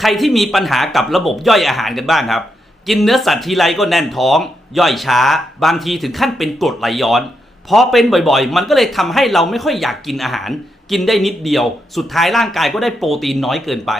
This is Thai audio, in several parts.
ใครที่มีปัญหากับระบบย่อยอาหารกันบ้างครับ กินเนื้อสัตว์ทีไรก็แน่นท้อง ย่อยช้า บางทีถึงขั้นเป็นกรดไหลย้อนพอเป็นบ่อยๆ มันก็เลยทำให้เราไม่ค่อยอยากกินอาหาร กินได้นิดเดียว สุดท้ายร่างกายก็ได้โปรตีนน้อยเกินไป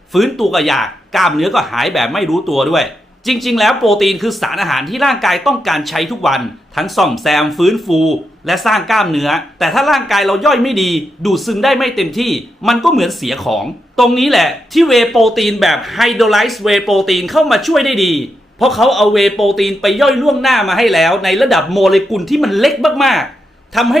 ฟื้นตัวก็ยากกล้ามเนื้อก็หายแบบไม่รู้ตัวด้วย จริง ๆ แล้วโปรตีนคือสารอาหารที่ร่างกายต้องการใช้ทุกวัน ทั้งซ่อมแซมฟื้นฟู และสร้างกล้ามเนื้อ แต่ถ้าร่างกายเราย่อยไม่ดี ดูดซึมได้ไม่เต็มที่ มันก็เหมือนเสียของ ตรงนี้แหละที่เวโปรตีนแบบไฮโดรไลซ์เวโปรตีนเข้ามาช่วยได้ดี เพราะเขาเอาเวโปรตีนไปย่อยล่วงหน้ามาให้แล้ว ในระดับโมเลกุลที่มันเล็กมากๆทำให้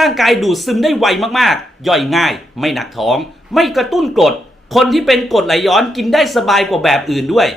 ร่างกายดูดซึมได้ไวมากๆ ย่อยง่าย ไม่หนักท้อง ไม่กระตุ้นกรดคนที่เป็นกรดไหลย้อนกินได้สบายกว่าแบบอื่นด้วย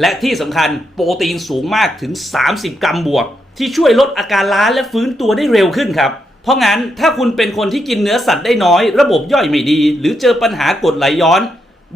และที่สำคัญโปรตีนสูงมากถึง 30 กรัมบวก ที่ช่วยลดอาการล้าและฟื้นตัวได้เร็วขึ้นครับ เพราะงั้นถ้าคุณเป็นคนที่กินเนื้อสัตว์ได้น้อย ระบบย่อยไม่ดี หรือเจอปัญหากดไหลย้อน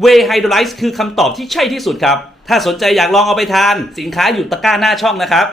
เวไฮโดรไลซ์คือคำตอบที่ใช่ที่สุดครับ ถ้าสนใจอยากลองเอาไปทาน สินค้าอยู่ตะกร้าหน้าช่องนะครับ